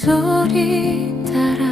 빗소리 따라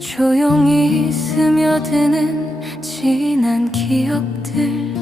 조용히 스며드는 지난 기억들.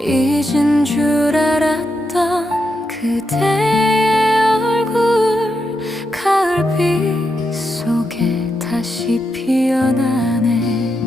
잊은 줄 알았던 그대의 얼굴 가을빛 속에 다시 피어나네.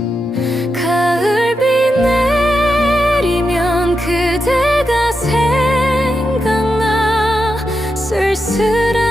가을비 내리면 그대가 생각나 쓸쓸한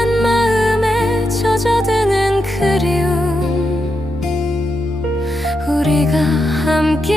우리가 함께